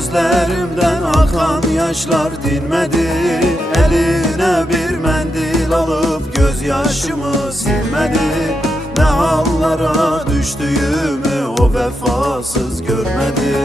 gözlerimden akan yaşlar dinmedi. Eline bir mendil alıp gözyaşımı silmedi. Ne hallara düştüğümü o vefasız görmedi.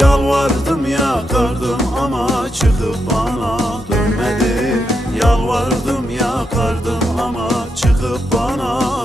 Yalvardım yakardım ama çıkıp bana dönmedi. Yalvardım yakardım ama çıkıp bana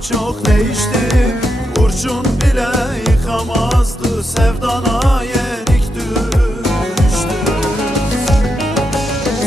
çok değiştim Kurşun bile yıkamazdı sevdana yenik düştüm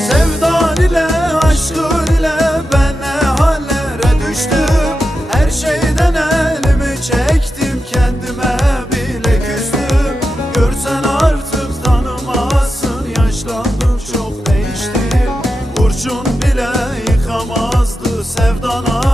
Sevdan ile aşkın ile ben ne hallere düştüm? Her şeyden elimi çektim kendime bile küstüm. Görsen artık tanımazsın yaşlandım çok değiştim. Kurşun bile yıkamazdı sevdana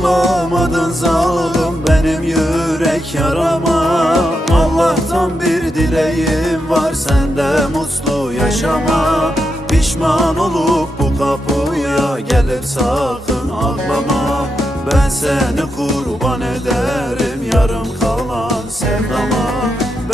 Derman olamadın zalim benim yürek yarama. Allah'tan bir dileğim var sende mutlu yaşama. Pişman olup bu kapıya gelip sakın ağlama. Ben seni kurban ederim yarım kalan sevdama.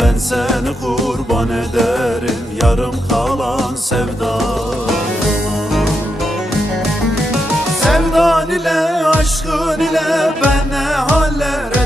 Ben seni kurban ederim yarım kalan sevdama. Sevdan ile aşkın ile ben ne hallere